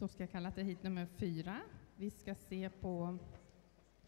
Då ska jag kalla till hit nummer fyra. Vi ska se på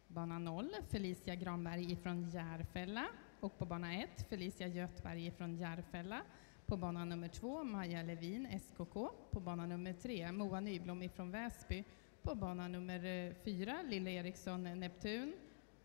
bana 0, Felicia Granberg ifrån Järfälla. Och på bana 1, Felicia Göthberg ifrån Järfälla. På bana nummer 2, Maja Levin, SKK. På bana nummer 3, Moa Nyblom ifrån Väsby. På bana nummer eh, 4, Lille Eriksson, eh, Neptun.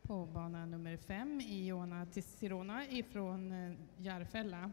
På bana nummer 5, Iona Tissirona ifrån eh, Järfälla.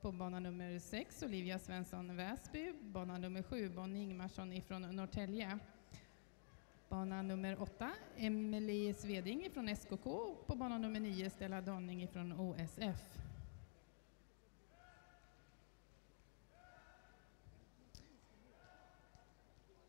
På bana nummer 6, Olivia Svensson, Väsby. Bana nummer 7, Bonnie Ingmarsson ifrån Norrtälje. Bana nummer 8, Emelie Sveding från SKK. På bana nummer 9, Stella Donning från OSF.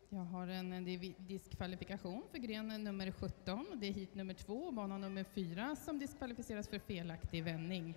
Jag har en diskvalifikation för gren nummer 17. Det är hit nummer 2, bana nummer 4, som diskvalificeras för felaktig vändning.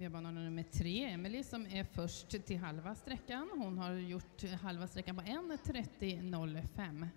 Vi har bana nummer tre, Emily som är först till halva sträckan. Hon har gjort halva sträckan på 1.30.05.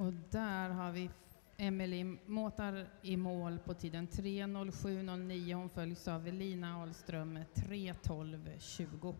Och där har vi Emelie Måtar i mål på tiden 3.07.09. Hon följs av Elina Ahlström 3.12.20.